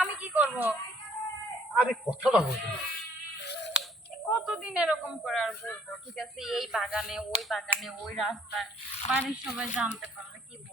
আমি কি করব আরে কতদিন এরকম করে আর বলব ঠিক আছে এই বাগানে, ওই বাগানে, ওই রাস্তায় বাড়ির সবাই জানতে পারলে কি বলবে?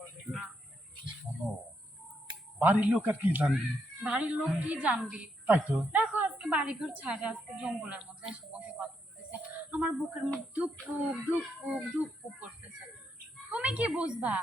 বাড়ির লোক আর কি জানবি? বাড়ির লোক কি জানবি? তাই তো। দেখো আজকে বাড়িঘর ছাড়ে আজকে জঙ্গলের মধ্যে এসে বসে কথা বলতেছে। আমার বুকের মধ্যে ধুকপুক ধুকপুক ধুকপুক করতেছে। তুমি কি বুঝবা?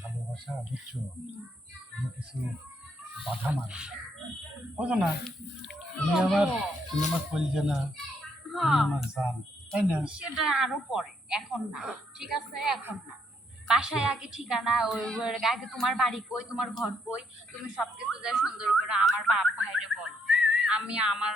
ভালোবাসা বুঝছ? কোনো কিছু বাধা মানে। না। তুমি আমার তুমি আমার কলিজা না তুমি হ্যাঁ। আমার জান তাই না? সেটা আরও পরে এখন না। ঠিক আছে এখন না। বাসায় আগে ঠিকানা আগে তোমার বাড়ি কই তোমার ঘর কই তুমি সব কিছু যা সুন্দর করে আমার বাপ ভাইরে বলো। আমি আমার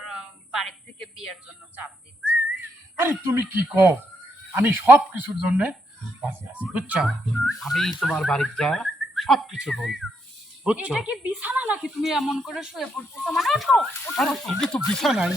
বাড়ির থেকে বিয়ের জন্য চাপ দিচ্ছি। আরে তুমি কি কও? আমি সব কিছুর জন্য আছি বুঝছ? আমি তোমার বাড়ির যা সব কিছু বলব বুঝছ? এটা কি বিছানা নাকি তুমি এমন করে শুয়ে পড়তেছো? মানে ওঠো ওঠো আরে এটা তো বিষয় নাই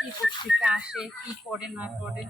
কি করতে আসে কি করে না করে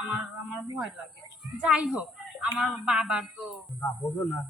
আমার আমার ভয় লাগে। যাই হোক আমার বাবার তো। না বোঝো না।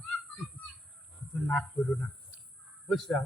নাক করো না। বুঝলাম।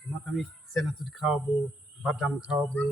তোমাকে আমি চেনাচুরি খাওয়াবো বাদাম খাওয়াবো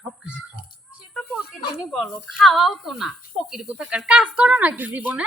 সব কিছু খাওয়াবো। সে তো প্রতিদিনই বলো খাওয়াও তো না। ফকির কোথাকার? কাজ করো নাকি জীবনে?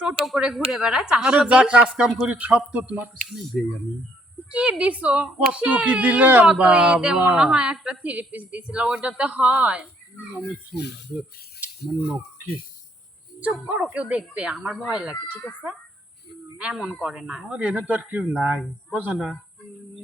টোটো করে ঘুরে বেড়ায় আরে যা কাজ কাম করি সব তো তোমার পিছনেই দেই আমি। কি দিছো? কত কি ঈদে বাবা। মনে হয় একটা থ্রি পিস দিছিল ওইটাতে হয়। আমি শুন আমার নক্ষী চুপ করো কেউ দেখবে আমার ভয় লাগে ঠিক আছে? এমন করে না। আমার এনে তো আর কেউ নাই বোঝো না।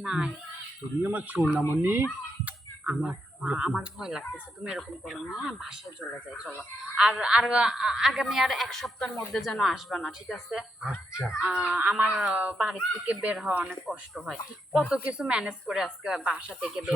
নাই। তুমি আমার সোনামণি আমার আমার ভয় লাগতেছে তুমি এরকম করো না বাসায় চলে যাই চলো। আর আর আগামী আর এক সপ্তাহের মধ্যে যেন আসবা না ঠিক আছে? আচ্ছা। আমার বাড়ির থেকে বের হওয়া অনেক কষ্ট হয়। কত কিছু ম্যানেজ করে আজকে বাসা থেকে বের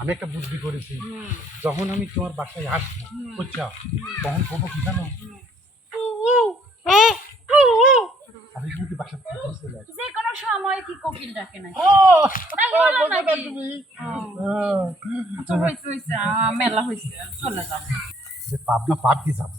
আমি একটা বুদ্ধি করেছি। যখন আমি তোমার বাসায় আসব বুঝছ? তখন করব কি জানো হুম। আমি শুধু বাসা থেকে চলে আসব যে কোনো সময় কি কোকিল ডাকে না মেলা হয়েছে চলে পাবনা পার্কে যাব?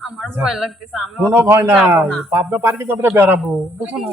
আমার ভয় লাগতেছে কোনো ভয় নাই। না। পাবনা পার্কে যাব বেড়াবো?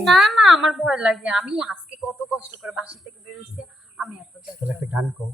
না না আমার ভয় লাগে। আমি আজকে কত কষ্ট করে বাসা থেকে বেরোচ্ছি আমি এত একটা গান কও।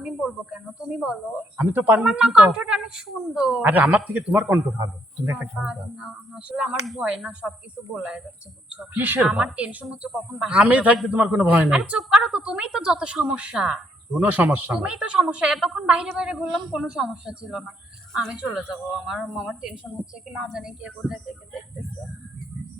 আমি বলব কেন? তুমি বলো। আমি তো পারি না তুমি কণ্ঠটা অনেক সুন্দর। আরে আমার থেকে তোমার কণ্ঠ ভালো। তুমি একটা গান গাও না। আসলে আমার ভয় না সবকিছু যাচ্ছে বুঝছ? কিসের আমার টেনশন হচ্ছে কখন বাসা আমি থাকতে তোমার কোনো ভয় নাই। আরে চুপ করো তো তুমিই তো যত সমস্যা। কোনো সমস্যা তুমিই তো সমস্যা এতক্ষণ বাইরে বাইরে ঘুরলাম কোনো সমস্যা ছিল না। আমি চলে যাব আমার আমার টেনশন হচ্ছে কি না জানি কে কোথায় থেকে দেখতেছে।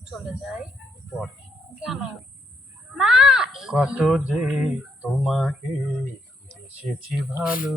চলে যাই। কেন? না কত যে তোমাকে এসেছি ভালো।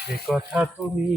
সে কথা তুমি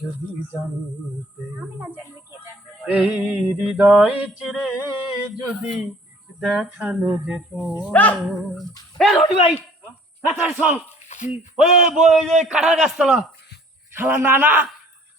যদি জানতে আমি না জানলে কে জানবে এই হৃদয় চিরে যদি দেখানো যেত। ভাই চল ওই ওই ওই কাটার গাছতলা। শালা নানা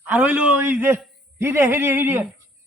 আর হইল ওই যে হিরে হিরে হিরে।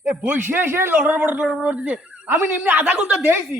এ বসে এসে লড়র বড় লড়র বড় দিতে আমি এমনি আধা ঘণ্টা দিয়েছি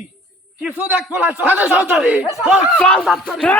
কিছু দেখ চল। চল চল চল তাড়াতাড়ি।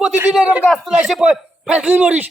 প্রতিদিন এরকম গাছ তোলা এসে ফেসলি মরিস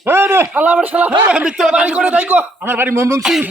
শালা আমার শালা মিথ্যা বাড়ি করে তাই আমার বাড়ি মনমোহন সিং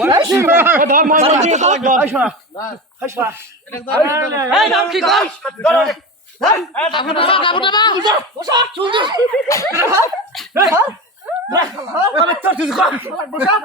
এই নাম কি কর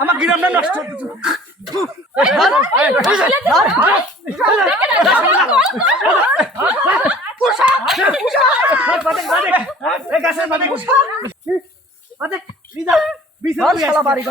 আমার গ্রামটা নষ্ট বাড়ি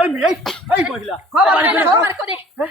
এই, এই, হ্যাঁ,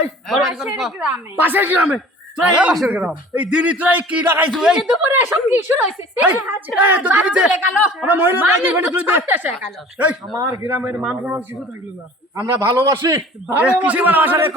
এই- পাশের গ্রাম। এই দিনই তোরা কি লাগাইছো এই দুপুরে কি শুরু আমার মহিলা মানে মানে এই, গ্রামের মান সম্মান কিছু থাকল না আমরা ভালোবাসি কিসে ভালোবাসা রে,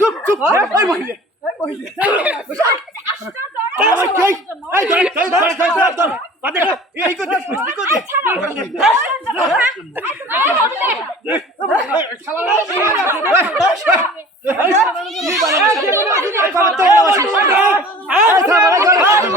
চুপ, চুপ, এই মহিলা। এই, এই, এই, ধর, ধর, ধর, ধর, ধর, ধর। বাদে, এই করতে, এই করতে।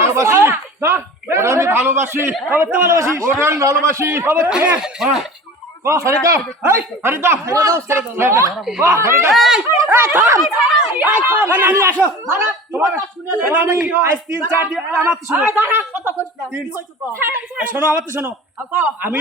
ভালোবাসি ওরা আমি ভালোবাসি খবর তো ভালোবাসিস। ওরা আমি ভালোবাসি খবর তো- ছাড়ি দাও ছাড়ি দাও ছাড়ি দাও এই, নানি, আসো। এই, নানি, আজ তিন চার দিন আমার তো শোনো এই, শোনো আমার তো শোনো আমি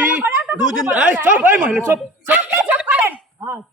দুই দিন এই চল এই মহিলা চুপ চুপ।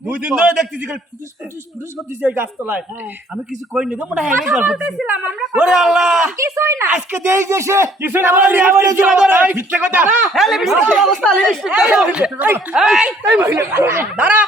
দুই দিন ধরে দেখতেছি ফুটুস ফুটুস ফুটুস করতেছি এই গাছতলায় আমি কিছু কইনি তো মনে হয় এই গল্প ওরে আল্লাহ কিছুই না আজকে দেই দেশে কিছু না বলে আমার জীবন ধরে মিথ্যা কথা হ্যাঁ অবস্থা লিপস্টিক এই এই এই মহিলা দাঁড়া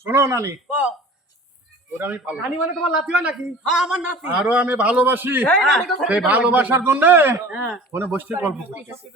শোনো নানি আমি ভালো নানি মানে তোমার লাতি হয় নাকি হ্যাঁ আমার নাতি আরও আমি ভালোবাসি সেই ভালোবাসার জন্য হ্যাঁ মনে বসতে গল্প করতেছি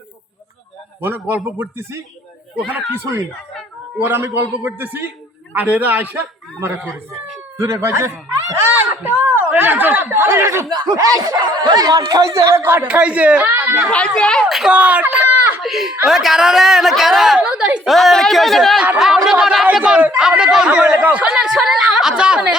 মনে গল্প করতেছি ওখানে কিছুই না ওর আমি গল্প করতেছি আর এরা আইসে আমাকে করেছে দূরে পাইছে কারা রে না কারা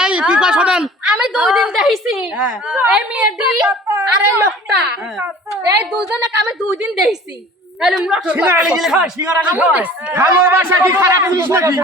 এই শোনেন। আমি দুই দিন দেখেছি। এই মেয়েটি আর এই লোকটা। এই দুজনে আমি দুই দেখেছি ভালোবাসা কি খারাপ জিনিস নাকি?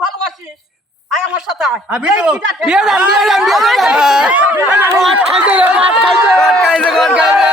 ভালোবাসিস? আয় আমার সাথে আয়। বিয়ে দাও বিয়ে দাও বিয়ে দাও